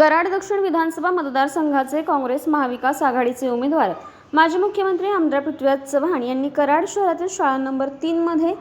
कराड दक्षिण विधानसभा मतदारसंघाचे काँग्रेस महाविकास आघाडीचे उमेदवार माजी मुख्यमंत्री आमदार पृथ्वीराज चव्हाण यांनी कराड शहरातील शाळा नंबर तीनमध्ये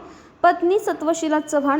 पत्नी सत्वशिला चव्हाण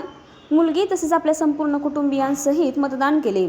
मुलगी तसेच आपल्या संपूर्ण कुटुंबियांसहित मतदान केले.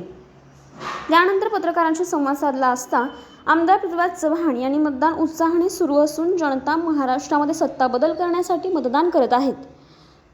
त्यानंतर पत्रकारांशी संवाद साधला असता आमदार पृथ्वीराज चव्हाण यांनी मतदान उत्साहाने सुरू असून जनता महाराष्ट्रामध्ये सत्ता बदल करण्यासाठी मतदान करत आहेत.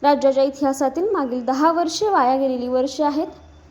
राज्याच्या इतिहासातील मागील दहा वर्षे वाया गेलेली वर्षे आहेत.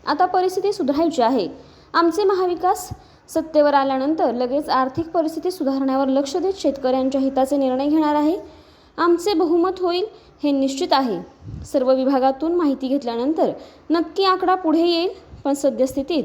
आता परिस्थिती सुधारायची आहे. आमचे महाविकास सत्तेवर आल्यानंतर लगेच आर्थिक परिस्थिती सुधारण्यावर लक्ष देत शेतकऱ्यांच्या हिताचे निर्णय घेणार आहे. आमचे बहुमत होईल हे निश्चित आहे. सर्व विभागातून माहिती घेतल्यानंतर नक्की आकडा पुढे येईल. पण सद्यस्थितीत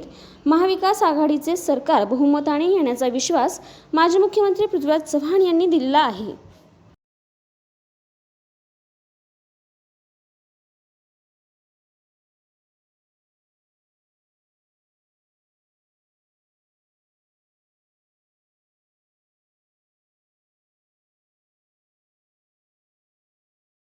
महाविकास आघाडीचे सरकार बहुमताने येण्याचा विश्वास माजी मुख्यमंत्री पृथ्वीराज चव्हाण यांनी दिलेला आहे.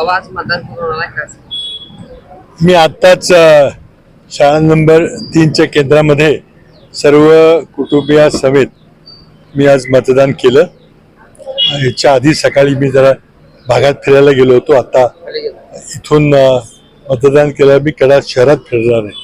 आवाज मतदान मी आत्ताच शाळा नंबर तीनच्या केंद्रामध्ये सर्व कुटुंबिया समेत मी आज मतदान केलं. याच्या आधी सकाळी मी जरा भागात फिरायला गेलो होतो. आता इथून मतदान केलं मी कराड शहरात फिरणार आहे.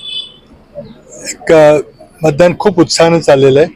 एक मतदान खूप उत्साहानं चाललेलं आहे.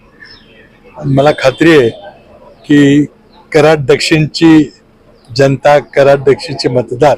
मला खात्री आहे की कराड दक्षिणची जनता कराड मतदार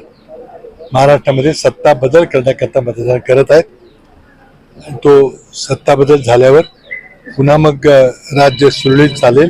महाराष्ट्रामध्ये सत्ता बदल करण्याकरता मतदान करत आहेत. तो सत्ता बदल झाल्यावर पुन्हा मग राज्य सुरळीत चालेल.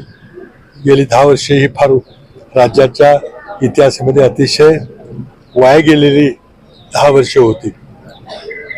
गेली दहा वर्षे ही फार राज्याच्या इतिहासामध्ये अतिशय वाया गेलेली दहा वर्षे होती.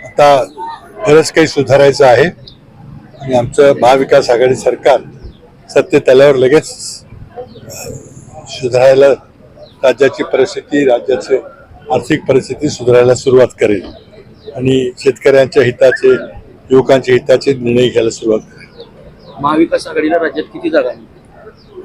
आता बरंच काही सुधारायचं आहे. आणि आमचं महाविकास आघाडी सरकार सत्तेत आल्यावर लगेच सुधारायला राज्याची परिस्थिती राज्याची आर्थिक परिस्थिती सुधारायला सुरुवात करेल. आणि शेतकऱ्यांच्या हिताचे युवकांच्या हिताचे निर्णय घ्यायला सुरुवात करेल. महाविकास आघाडीला राज्यात किती जागा?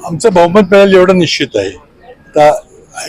आमचं बहुमत मिळेल एवढं निश्चित आहे. आता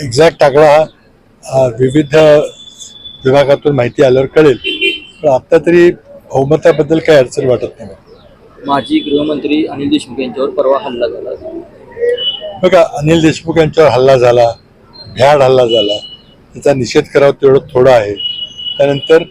एक्झॅक्ट आकडा विविध विभागातून माहिती आल्यावर कळेल. पण आता तरी बहुमताबद्दल काही अडचण वाटत नाही. माजी गृहमंत्री अनिल देशमुख यांच्यावर परवा हल्ला झाला. बघा अनिल देशमुख यांच्यावर हल्ला झाला. भ्याड हल्ला झाला. त्याचा निषेध करावा तेवढं थोडं आहे. त्यानंतर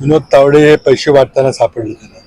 विनोद तावडे हे पैसे वाटताना सापडले त्यांना.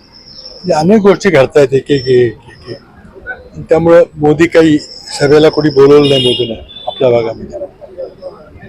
म्हणजे अनेक गोष्टी घडतायत एक एक एक एक त्यामुळं मोदी काही सभेला कोणी बोलवलं नाही मोदीनं आपल्या भागामध्ये.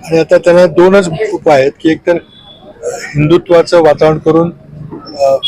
आणि आता त्यांना दोनच उपाय आहेत की एकतर तर हिंदुत्वाचं वातावरण करून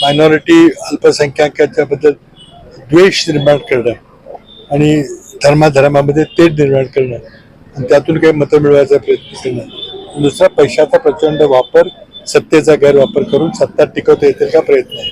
मायनॉरिटी अल्पसंख्याकांच्याबद्दल द्वेष निर्माण करणं आणि धर्माधर्मामध्ये तेढ निर्माण करणं. आणि त्यातून काही मतं मिळवायचा प्रयत्न करणं दुसरा पैशाचा प्रचंड वापर सत्तेचा गैरवापर करून सत्ता टिकवता येतील का? प्रयत्न आहे.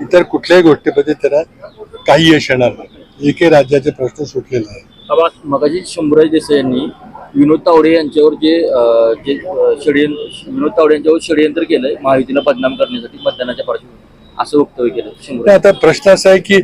इतर कुठल्याही गोष्टीमध्ये त्यांना काही यश येणार नाही. एकही राज्याचे प्रश्न सुटलेले आहे मगाशी शंभूराज देसाई यांनी विनोद तावडे यांच्यावर जे जे षडयंत्र विनोद तावडे यांच्यावर षडयंत्र केलंय महायुतीला बदनाम करण्यासाठी मतदानाच्या पार्श्वभूमीवर. असं वक्तव्य केलं आता प्रश्न असा आहे की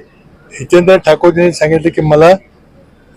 हितेंद्र ठाकूर यांनी सांगितलं की मला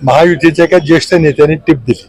महायुतीच्या एका ज्येष्ठ नेत्याने टिप दिली.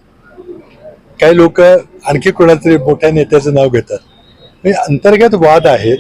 काही लोक आणखी कोणातरी मोठ्या नेत्याचं नाव घेतात. म्हणजे अंतर्गत वाद आहेत.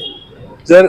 जर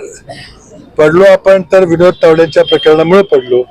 पडलो आपण तर विनोद तावडेंच्या प्रकरणामुळे पडलो.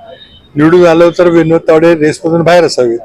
निवडून आलो तर विनोद तावडे रेसमधून बाहेर असावे.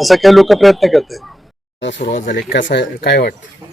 असा काही लोक प्रयत्न करत आहेत सुरुवात झाली. कसं काय वाटतं?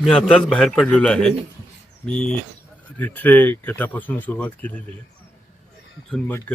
मी आताच बाहेर पडलेलो आहे. मी रिठरे गटापासून सुरुवात केलेली आहे. इथून मग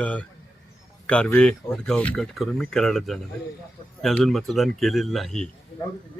कारवे वडगाव गट करून मी कराडात जाणार आहे. मी अजून मतदान केलेलं नाही.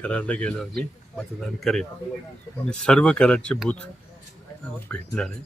कराडला गेल्यावर मी मतदान करेन. मी सर्व कराडचे बूथ भेटणार आहे.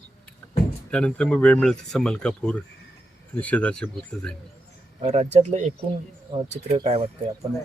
त्यानंतर मग वेळ मिळेल तसं मलकापूर आणि शेजारच्या बूथला जाईन राज्यातलं एकूण चित्र काय वाटतंय आपण?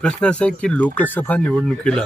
प्रश्न असा आहे की लोकसभा निवडणुकीला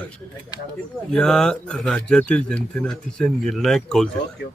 या राज्यातील जनतेने अतिशय निर्णायक कौल दिला.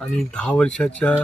आणि दहा वर्षाच्या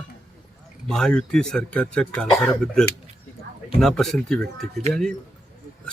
महायुती सरकारच्या कारभाराबद्दल नापसंती व्यक्त केली आणि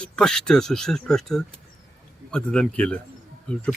स्पष्ट सुस्पष्ट मतदान केलं.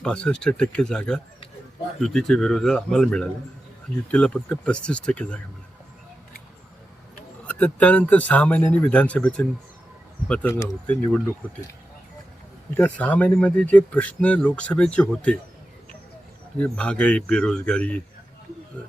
पासष्ट टक्के जागा युतीच्या विरोधात आम्हाला मिळाल्या आणि युतीला फक्त पस्तीस टक्के जागा मिळाल्या आता त्यानंतर सहा महिन्यांनी विधानसभेचे मतदान होते निवडणूक होते. त्या सहा महिन्यामध्ये जे प्रश्न लोकसभेचे होते म्हणजे महागाई बेरोजगारी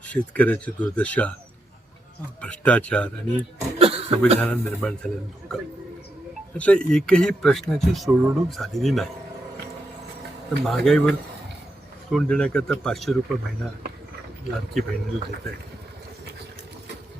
शेतकऱ्याची दुर्दशा भ्रष्टाचार आणि संविधानात निर्माण झालेला धोका. त्याचा एकही प्रश्नाची सोडवणूक झालेली नाही. तर महागाईवर तोंड देण्याकरता पाचशे रुपये महिना लाडकी बहिणीला देत आहे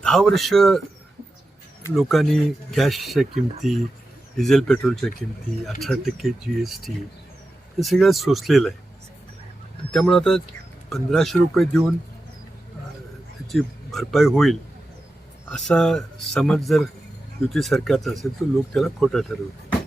दहा वर्ष लोकांनी गॅसच्या किमती डिझेल पेट्रोलच्या किमती अठरा टक्के जी एस टी हे सगळं सोसलेलं आहे. त्यामुळे आता पंधराशे रुपये देऊन त्याची भरपाई होईल. असा समज जर युती सरकारचा असेल तर लोक त्याला खोटा ठरवते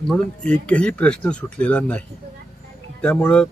म्हणून एकही प्रश्न सुटलेला नाही. त्यामुळं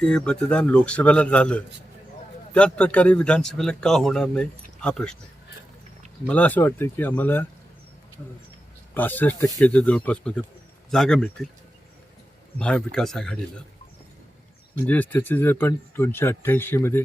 जे मतदान लोकसभेला झालं त्याच प्रकारे विधानसभेला का होणार नाही हा प्रश्न आहे. मला असं वाटतं की आम्हाला पासष्ट टक्क्याच्या जवळपासमध्ये जागा मिळतील महाविकास आघाडीला. म्हणजेच त्याचे जर पण दोनशे अठ्ठ्याऐंशीमध्ये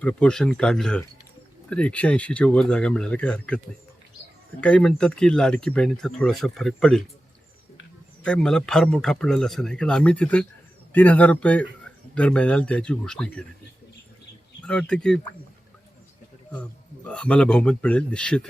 प्रपोर्शन काढलं तर एकशे ऐंशीच्या वर जागा मिळायला काही हरकत नाही. काही म्हणतात की लाडकी बहिणीचा थोडासा फरक पडेल. काही मला फार मोठा पडेल असं नाही. कारण आम्ही तिथं तीन हजार रुपये दर महिन्याला द्यायची घोषणा केलेली. मला वाटतं की आम्हाला बहुमत मिळेल निश्चित.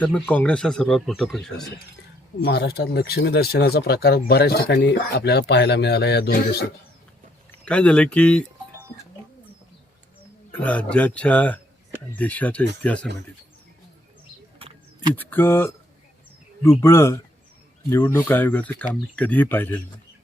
तर मग काँग्रेस हा सर्वात मोठा पक्ष असेल. महाराष्ट्रात लक्ष्मी दर्शनाचा प्रकार बऱ्याच ठिकाणी आपल्याला पाहायला मिळाला या दोन दिवसात. काय झालं की राज्याच्या देशाच्या इतिहासामध्ये. इतकं दुबळं निवडणूक आयोगाचं काम मी कधीही पाहिलेलं नाही.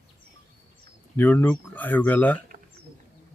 निवडणूक आयोगाला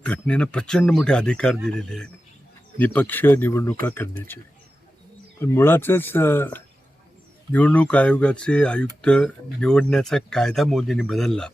घटनेनं प्रचंड मोठे अधिकार दिलेले आहेत. निपक्ष निवडणुका करण्याचे. पण मुळातच निवडणूक आयोगाचे आयुक्त निवडण्याचा कायदा मोदींनी बदलला.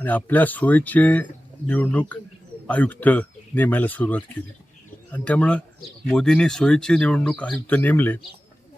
आणि आपल्या सोयीचे निवडणूक आयुक्त नेमायला सुरुवात केली. आणि त्यामुळं मोदींनी सोयीचे निवडणूक आयुक्त नेमले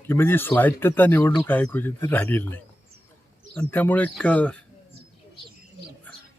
की म्हणजे स्वायत्तता निवडणूक आयोगाची तर राहिलेली नाही. आणि त्यामुळे एक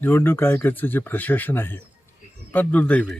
निवडणूक आयोगाचं जे प्रशासन आहे फार दुर्दैव आहे.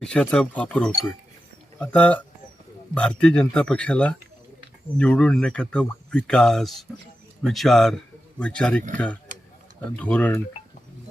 पैशाचा वापर आहे आता भारतीय जनता पक्षाला निवडून येण्याकरता विकास विचार वैचारिक धोरण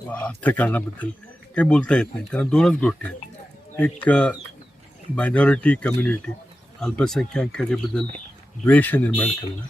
अर्थकारणाबद्दल काही बोलता येत नाही. त्यांना दोनच गोष्टी आहेत. एक मायनॉरिटी कम्युनिटी अल्पसंख्याकांबद्दल द्वेष निर्माण करणं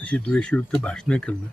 अशी द्वेषयुक्त भाषणं करणं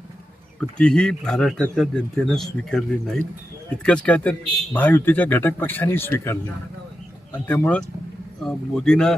पण तीही महाराष्ट्राच्या जनतेनं स्वीकारली नाहीत. इतकंच काय तर महायुतीच्या घटक पक्षांनी स्वीकारली आणि त्यामुळं मोदींना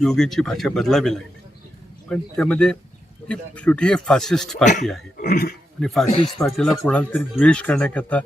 योगींची भाषा बदलावी लागली. पण त्यामध्ये ही शेवटी हे फासिस्ट पार्टी आहे. आणि फासिस्ट पार्टीला कोणाला तरी द्वेष करण्याकरता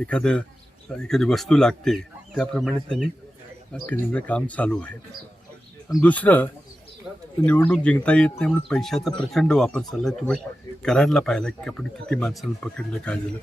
एखादं एखादी वस्तू लागते त्याप्रमाणे त्यांनी केंद्र काम चालू आहे. आणि दुसरं तर निवडणूक जिंकता येत नाही म्हणून पैशाचा प्रचंड वापर चालला आहे तुम्ही कराडला पाहिला की आपण किती माणसांना पकडलं काय झालं?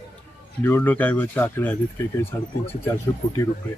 निवडणूक आयोगाचे आकडे आधीत काही काही साडेतीनशे चारशे कोटी रुपये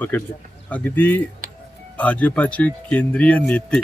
पकडले. अगदी भाजपाचे केंद्रीय नेते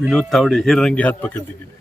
विनोद तावडे हे रंगे हात पकडले गेले.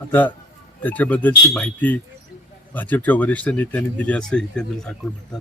आता त्याच्याबद्दलची माहिती भाजपच्या वरिष्ठ नेत्यांनी दिली असं हितेंद्र ठाकूर म्हणतात.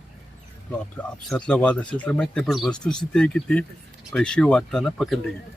आपला आपसातला वाद असेल तर माहीत नाही पण वस्तुस्थिती आहे की ते पैसे वाटताना पकडले गेले.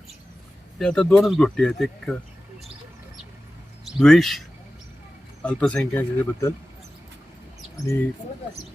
ते आता दोनच गोष्टी आहेत. एक द्वेष अल्पसंख्याकाबद्दल आणि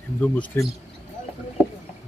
हिंदू मुस्लिम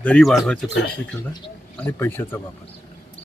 दरी वाढवायचा प्रयत्न करणं आणि पैशाचा वापर.